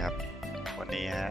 ครับ วันนี้ฮะ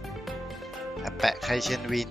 อาแปะไคเชนวิน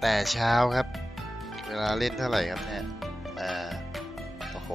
แต่เช้าครับ เวลาเล่นเท่าไหร่ครับเนี่ยอ่าโอ้โห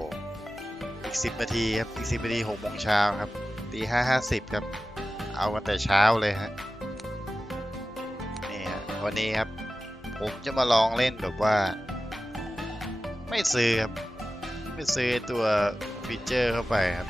อีก 10 นาทีครับอีก 10 นาที6โมงเช้าครับตีห้าห้าสิบครับ เอากันแต่เช้าเลยฮะนี่ฮะวันนี้ครับ ผมจะมาลองเล่นแบบว่า ไม่ซื้อครับ ไม่ซื้อตัวฟีเจอร์เข้าไปครับ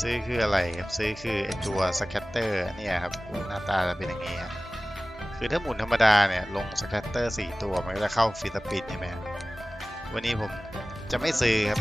ซื้อคืออะไรครับ ซื้อคือไอตัวสแคตเตอร์เนี่ยครับ หน้าตาจะเป็นอย่างนี้ครับคือถ้าหมุนธรรมดาเนี่ย ลงสแคตเตอร์4ตัวมันก็จะเข้าฟิสปินใช่ไหมวันนี้ผมจะไม่ซื้อครับ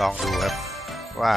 ลองดูครับว่า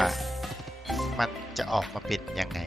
มันจะออกมาเป็นยังไง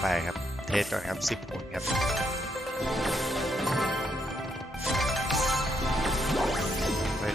ไปครับ เทสก่อนครับ 10หมุนครับ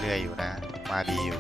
เรื่อยๆอยู่นะ มาดีอยู่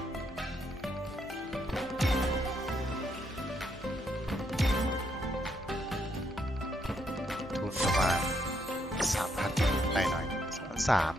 สาม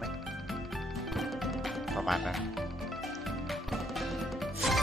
ประมาณนั้น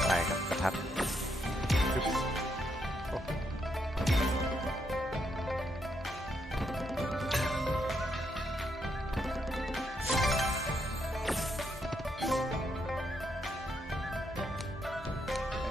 ไปครับกระทัด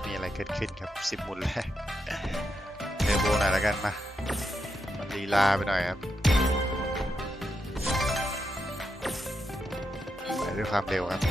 มีอะไรเกิดขึ้นครับสิบหมุนแรกเทอร์โบหน่อยแล้วกันมา มันลีลาไปหน่อยครับ ด้วยความเร็วครับ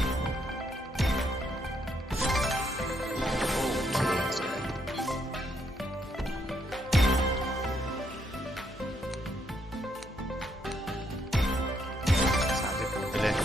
สามสิบหมุนไปเลย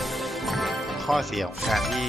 ข้อเสียของการที่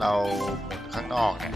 เราหมุนข้างนอกเนี่ย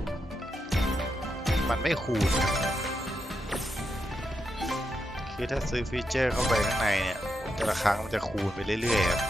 มันไม่คูณคือถ้าซื้อฟีเจอร์เข้าไปข้างในเนี่ยแต่ละครั้งมันจะคูณไปเรื่อยๆครับ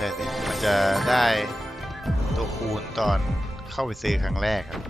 ใช่สิมันจะได้ตัวคูณตอนเข้าไปซื้อครั้งแรกครับ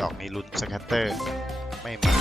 ดอกนี้ลุ้นสแคตเตอร์ ไม่มา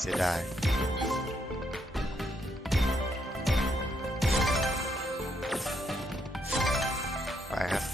เสียดายไปครับ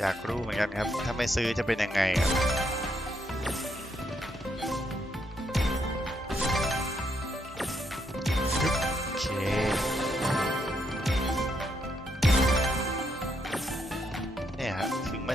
อยากรู้เหมือนกันครับ ถ้าไม่ซื้อจะเป็นยังไงครับ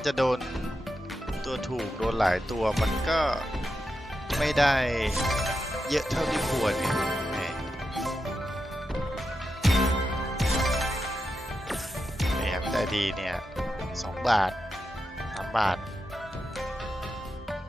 จะโดนตัวถูกโดนหลายตัวมันก็ไม่ได้เยอะเท่าที่ควรเนี่ยแหมเนี่ยครับได้ดีเนี่ยสองบาทสามบาท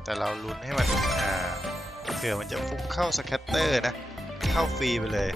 แต่เราลุ้นให้มันอ่าเผื่อมันจะฟุกเข้าสแคตเตอร์นะ เข้าฟรีไปเลย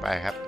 ไปครับ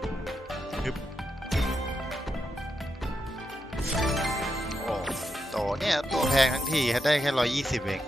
เนี่ย ตัวแพงทั้งทีได้แค่ร้อยยี่สิบเอง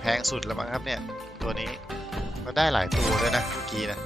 แพงสุดแล้วมั้งครับเนี่ย ตัวนี้ก็ได้หลายตัวด้วยนะเมื่อกี้นะ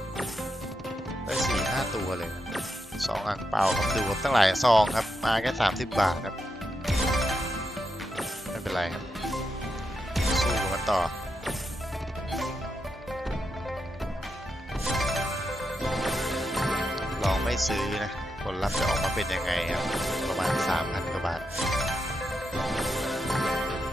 ได้สี่ห้าตัวเลยนะสองอ่างเปล่าครับดูครับตั้งหลายซองครับ มาแค่สามสิบบาทครับ ไม่เป็นไรครับ สู้กันต่อลองไม่ซื้อนะ ผลลัพธ์จะออกมาเป็นยังไงครับ ประมาณ 3,000กว่าบาท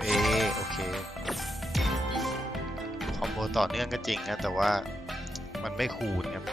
เอโอเคคอมโบต่อเนื่องก็จริงนะแต่ว่ามันไม่คูณครับ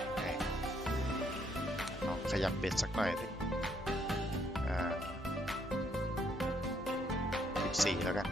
ลองขยับเบ็ดสักหน่อยดิอ่ 4 แล้วกัน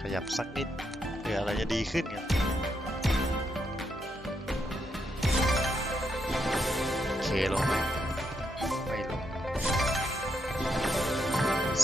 ขยับสักนิดเผื่ออะไรจะดีขึ้นครับโอเคลงไหมไม่ลง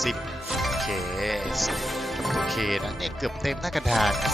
สิบโอเคสิบโอเคนะเนี่ยเกือบเต็มหน้ากระดานครับ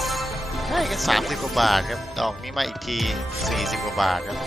ได้กันสามสิบกว่าบาทครับ ดอกนี้มาอีกทีสี่สิบกว่าบาทครับ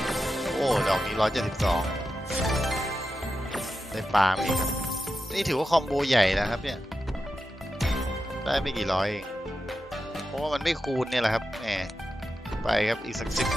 โอ้ ดอกนี้ร้อยเจ็ดสิบสองได้ปลาล์มอีกครับ นี่ถือว่าคอมโบใหญ่นะครับ เนี่ย ได้ไม่กี่ร้อย เพราะว่ามันไม่คูณเนี่ยแหละครับแหมไปครับอีกสักสิบ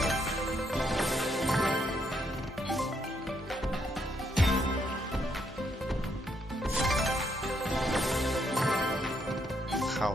เข้า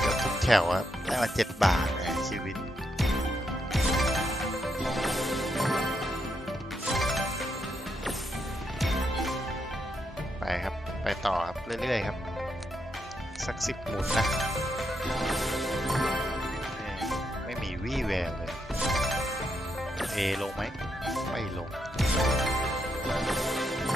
เกือบทุกแถวครับ ได้มาเจ็ดบาทแหมชีวิต ต่อครับเรื่อยๆครับ สักสิบหมุนนะไม่มีวี่แววเลยเอลงไหมไม่ลง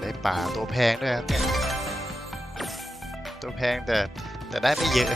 ได้ป่าตัวแพงด้วยครับเนี่ยตัวแพงแต่แต่ได้ไม่เยอะ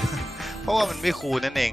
เพราะว่ามันไม่คูนั่นเอง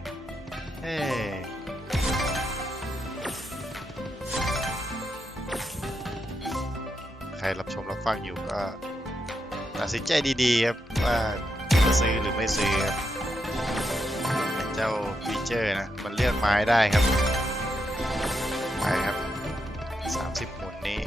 เอ้ รรับชมรับฟังอยู่ก็ตัดสินใจดีๆครับว่าจะซื้อหรือไม่ซื้อครับเจ้าฟีเจอร์นะมันเลือกไม้ได้ครับไปครับ 30 หมุนนี้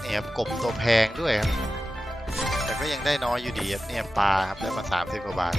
เนี่ยครับกบตัวแพงด้วยครับแต่ก็ยังได้น้อยอยู่ดีครับเนี่ยปลาครับได้มา 30 กว่าบาท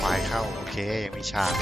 ควายเข้า เค ยังมีฉาก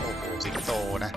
โอ้โหสิงโตนะ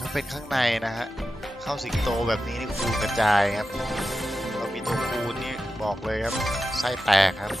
ถ้าเป็นข้างในนะฮะ เข้าสิงโตแบบนี้นี่คูณกระจายครับ เรามีตัวคูณนี่บอกเลยครับ ไส้แตกครับ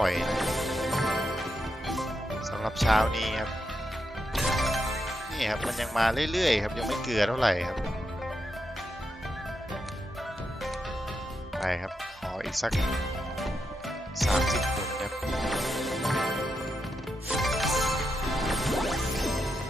บ่อยนะสำหรับเช้านี้ครับ นี่ครับ มันยังมาเรื่อยๆครับ ยังไม่เกลือเท่าไหร่ครับ ไปครับ ขออีกสัก30ปุ่นครับ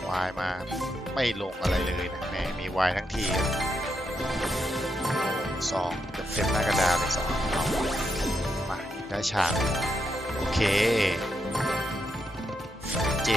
วายมาไม่ลงอะไรเลยนะแม่มีวายทั้งทีครับสองเต็มเต็มหน้ากระดาษเลยสองเอามาได้ฉาก โอเค เจ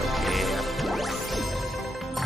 โอเคครับ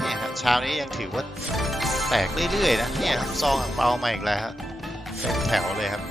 เนี่ยครับเช้านี้ยังถือว่าแตกเรื่อยๆนะเนี่ยครับซองอ่างเปามาอีกแล้วครับเต็มแถวเลยครับ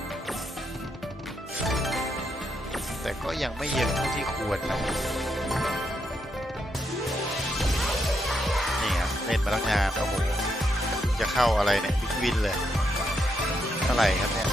แต่ก็ยังไม่เยอะเท่าที่ควรนะนี่ครับเล่นมาตั้งนานโอ้โหจะเข้าอะไรเนี่ยบิ๊กวินเลย เท่าไหร่ครับเนี่ย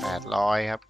แปดร้อยครับ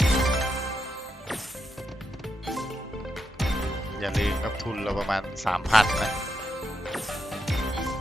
อย่าลืมครับทุนเราประมาณสามพันนะ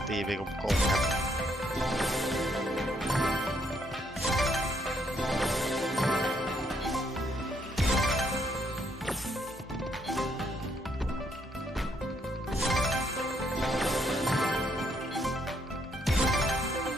ตีไปกลมๆครับ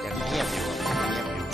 ยังเงียบอยู่เงียบอยู่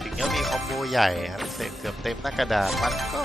ถึงจะมีคอมโบใหญ่ครับเต็มเกือบเต็มหน้ากระดาษมันก็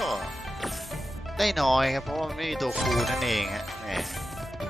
ได้น้อยครับ เพราะว่าไม่มีตัวคูนั่นเองฮะแหม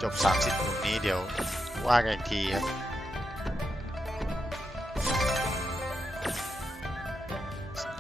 จบ 30หมุนนี้เดี๋ยวว่ากันอีกทีครับ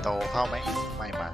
โตเข้าไหมไม่มา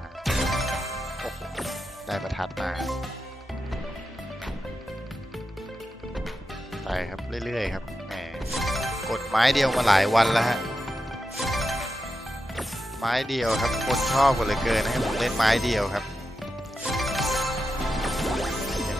โอ้โหได้ประทัดมาไปครับเรื่อยๆครับแหมกดไม้เดียวมาหลายวันแล้วฮะไม้เดียวครับคนชอบกันเหลือเกินให้ผมเล่นไม้เดียวครับ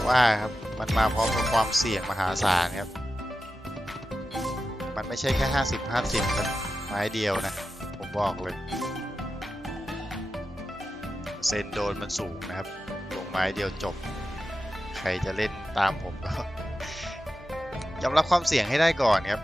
ว่าครับมันมาพร้อมกับความเสี่ยงมหาศาลครับ มันไม่ใช่แค่ 50 50ครับไม้เดียวนะ ผมบอกเลยเซนโดนมันสูงนะครับ ลงไม้เดียวจบ ใครจะเล่นตามผมก็ยอมรับความเสี่ยงให้ได้ก่อนครับ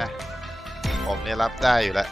นะผมเนี่ยรับได้อยู่แล้ว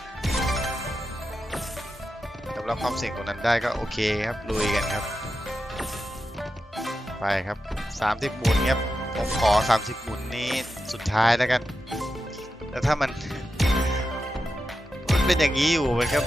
ยอมรับความเสี่ยงตรงนั้นได้ก็โอเคครับลุยกันครับ ไปครับ 30 หมุนครับผมขอ 30 หมุนนี้สุดท้ายแล้วกัน แล้วถ้ามัน มันเป็นอย่างนี้อยู่มันครับ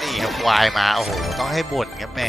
นี่ครับวายมาโอ้โหต้องให้บ่นครับแหม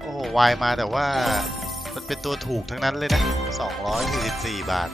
โอ้โหวายมาแต่ว่ามันเป็นตัวถูกทั้งนั้นเลยนะ 244 บาท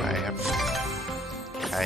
ไปครับ ใคร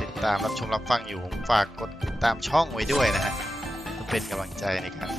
ติดตามรับชมรับฟังอยู่ผมฝากกดติดตามช่องไว้ด้วยนะฮะเพื่อเป็นกำลังใจในการ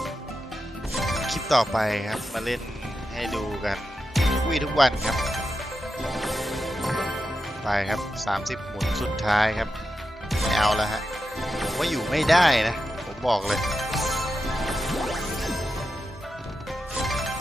ลิปต่อไปครับ มาเล่นให้ดูกันทุกวีทุกวันครับ ไปครับ 30 หมุนสุดท้ายครับแหมเอาแล้วฮะผมว่าอยู่ไม่ได้นะ ผมบอกเลย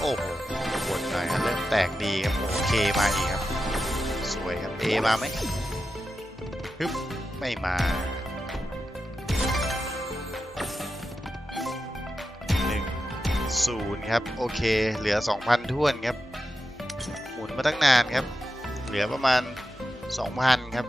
โอ้โหบนหน่อยครับเริ่มแตกดีครับโอเคมาอีกครับ สวยครับ A มาไหมฮึบไม่มา ศูนย์ครับ โอเค เหลือ 2,000ท้วนครับ หมุนมาตั้งนานครับ เหลือประมาณ 2,000 ครับ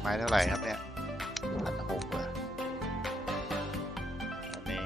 ไม้เท่าไหร่ครับเนี่ยพันหกอะอันนี้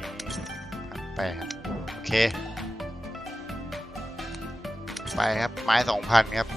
พันแปดโอเค ไปครับ ไม้สองพันครับ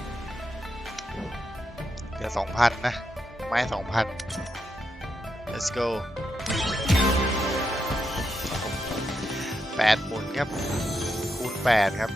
เหลือสองพันนะ ไม้สองพัน let's go แปดหมุนครับ คูณแปดครับ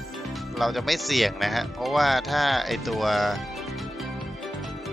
เราจะไม่เสี่ยงนะฮะ เพราะว่าถ้าไอตัว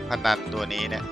พนันตัวนี้เนี่ย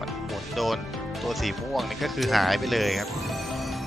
มันหมุนโดนตัวสีม่วงนี่ก็คือหายไปเลยครับ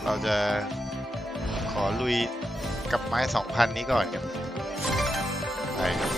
เราจะขอลุยกับไม้สองพันนี้ก่อนครับ ไปครับ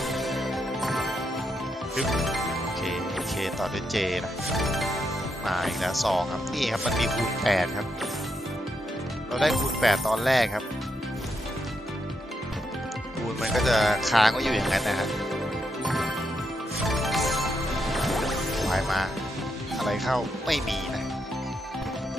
ปึ๊บโอเค โอเค ต่อด้วยเจนะ มาอีกแล้วสองครับ นี่ครับ มันมีคูณแปดครับ เราได้คูณแปดตอนแรกครับ คูณมันก็จะค้างไว้อยู่อย่างนั้นนะฮะวายมา อะไรเข้าไม่มีนะ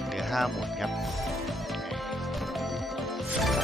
เหลือห้าหมุนครับ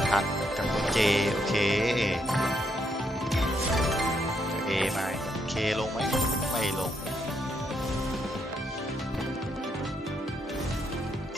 ทันกับตัวเจโอเคเอมาเคลงไหมไม่ลง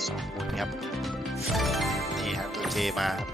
สองหมุนครับ เจมาครับ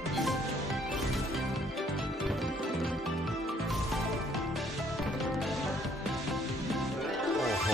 โอ้โห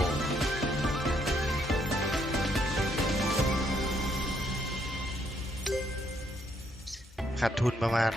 ขาดทุนประมาณ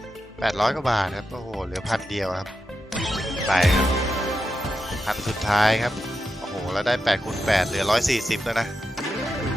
800 กว่าบาทครับ โอ้โห เหลือพันเดียวครับ ไปครับพันสุดท้ายครับ โอ้โห แล้วได้8คูณ8เหลือ 140 แล้วนะ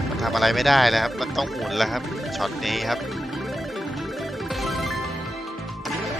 มันทำอะไรไม่ได้แล้วครับ มันต้องหมุนแล้วครับ ช็อตนี้ครับ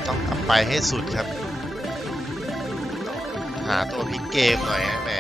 ต้องกลับไปให้สุดครับ หาตัวพลิกเกมหน่อยฮะแหม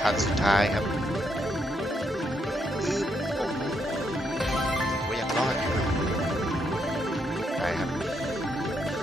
พันสุดท้ายครับโอ้โหโอ้ยังรอดอยู่ครับไปครับ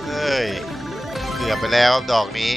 เฮ้ยเกือบไปแล้วดอกนี้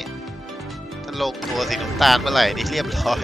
ถ้าลงตัวสีน้ำตาลเมื่อไหร่นี่เรียบร้อย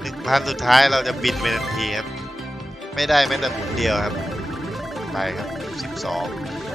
หนึ่งพันสุดท้ายเราจะบินไปทันทีครับ ไม่ได้แม้แต่หมุนเดียวครับ ไปครับสิบสอง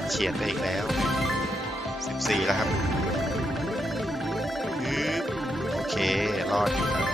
เฉียดไปอีกแล้วสิบสี่แล้วครับฮึบโอเค รอดอยู่ครับ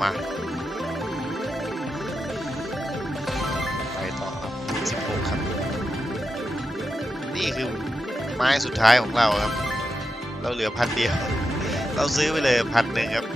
มา ไปต่อครับสิบหกครับ นี่คือไม้สุดท้ายของเราครับ เราเหลือพันเดียว เราซื้อไปเลยพันหนึ่งครับ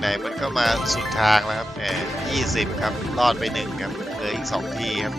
ไหนๆมันก็มาสุดทางแล้วครับแหมยี่สิบครับ รอดไปหนึ่งครับเหลืออีกสองทีครับ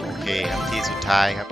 โอเคครับทีสุดท้ายครับ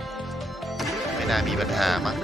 ไม่น่ามีปัญหามั้ง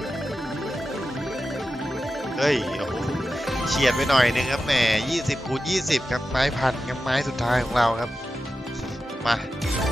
เฮ้ยโอ้โหเฉียดไปหน่อยนึงครับแหมยี่สิบคูณยี่สิบครับไม้พันครับไม้สุดท้ายของเราครับ มา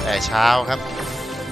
แต่เช้าครับ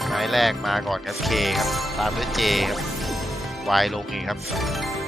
ไม้แรกมาก่อนครับเคครับ ตามด้วยเจครับวายลงอีกครับ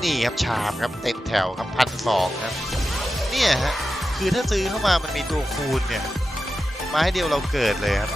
นี่ครับชามครับเต็มแถวครับพันสองครับ เนี่ยฮะคือถ้าซื้อเข้ามามันมีตัวคูณเนี่ยไม้เดียวเราเกิดเลยครับ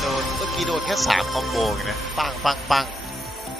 โดนเมื่อกี้โดนแค่สามคอมโบเองนะปังปังปัง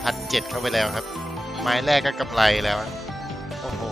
พันเจ็ดเข้าไปแล้วครับ ไม้แรกก็กำไรแล้วโอ้โห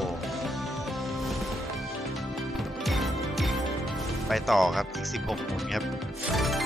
ไปต่อครับอีก16หมุนครับ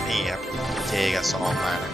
นี่ครับเจกับสองมานะ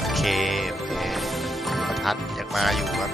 โอเคโอเคประทัดยังมาอยู่ครับ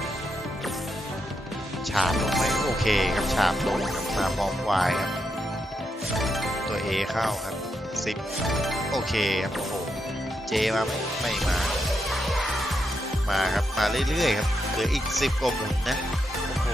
ฉาบลงไหมโอเคครับฉาบลงครับมาพร้อมวายครับ ตัว A เข้าครับสิบโอเคครับโอ้โหเจมาไหมไม่มา มาครับมาเรื่อยๆครับเหลืออีก10กว่าหมุนนะโอ้โห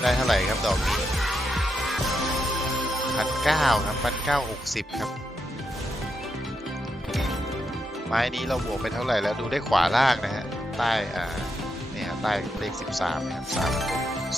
ได้เท่าไหร่ครับดอกนี้พันเก้าครับพันเก้าหกสิบครับไม้นี้เราบวกไปเท่าไหร่แล้วดูได้ขวาล่างนะฮะใต้อ่า ใต้เลข 13นะครับสาม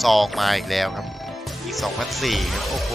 ซองมาอีกแล้วครับ อีก2,004ครับ โอ้โห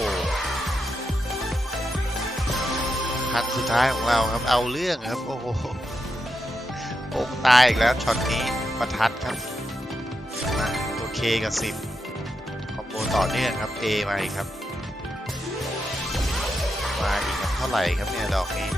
พันสุดท้ายของเราครับ เอาเรื่องครับ โอ้โหโอกตายอีกแล้วช็อตนี้ประทัดครับมาตัวเคกับ 10โบต่อเนื่องครับ A มาอีกครับ มาอีกครับเท่าไหร่ครับเนี่ยดอกนี้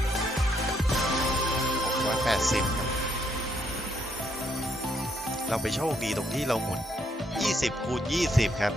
680ครับ เราไปโชคดีตรงที่เราหมุน 20 คูณ 20 ครับ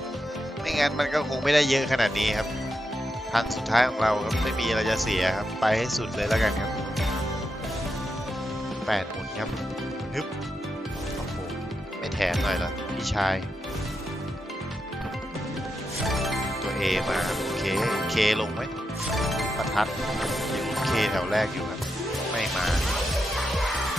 ไม่งั้นมันก็คงไม่ได้เยอะขนาดนี้ครับพันสุดท้ายของเราครับไม่มีอะไรจะเสียครับ ไปให้สุดเลยแล้วกันครับ 8 หมุนครับฮึบโอ้โหไม่แถมหน่อยเหรอพี่ชาย ตัว A มาครับโอเคลงไหมประทัดยังลุ้น K แถวแรกอยู่ครับ ไม่มา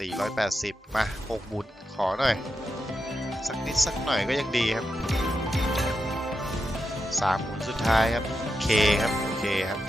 480 มา6หมุนขอหน่อย สักนิดสักหน่อยก็ยังดีครับ3หมุนสุดท้ายครับ K ครับโอเคครับ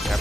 480 ครับ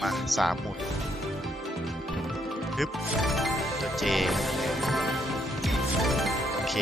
มา 3 หมุนฮึบตัว J โอเค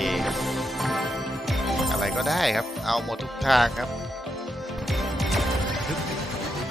อะไรก็ได้ครับ เอาหมดทุกทางครับ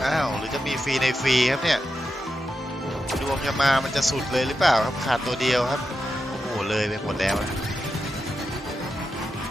อ้าวหรือจะมีฟรีในฟรีครับเนี่ยดวงจะมา มันจะสุดเลยหรือเปล่าครับขาดตัวเดียวครับ โอ้โหเลยไปหมดแล้วนะ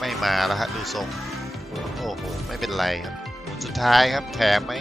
ไม่มาแล้วฮะดูทรงโอ้โหไม่เป็นไรครับหมุนสุดท้ายครับแถมไหม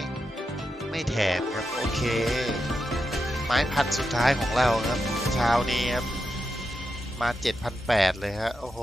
ไม่แถมครับโอเค ไม้พันสุดท้ายของเราครับเช้านี้ครับมา 7,800 เลยฮะโอ้โห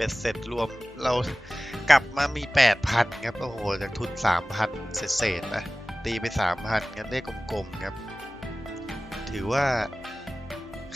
บ็ดเสร็จรวมเรากลับมามี8,000ครับ โอ้โห จากทุน3,000เศษๆนะ ตีไป3,000กันได้กลมๆครับ ถือว่า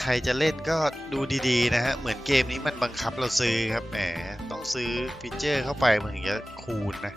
ใครจะเล่นก็ดูดีๆ นะฮะ เหมือนเกมนี้มันบังคับเราซื้อครับแหมต้องซื้อฟีเจอร์เข้าไปมันถึงจะคูณนะ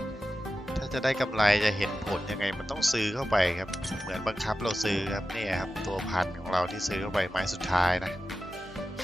ถ้าจะได้กำไรจะเห็นผลยังไงมันต้องซื้อเข้าไปครับ เหมือนบังคับเราซื้อครับนี่ครับตัวพันของเราที่ซื้อเข้าไปไม้สุดท้ายนะ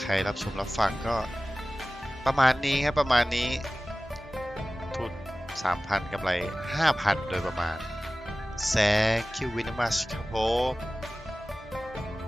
ใครรับชมรับฟังก็ ประมาณนี้ครับประมาณนี้ ทุน 3,000กำไร 5,000 โดยประมาณ Thank you very much ครับผม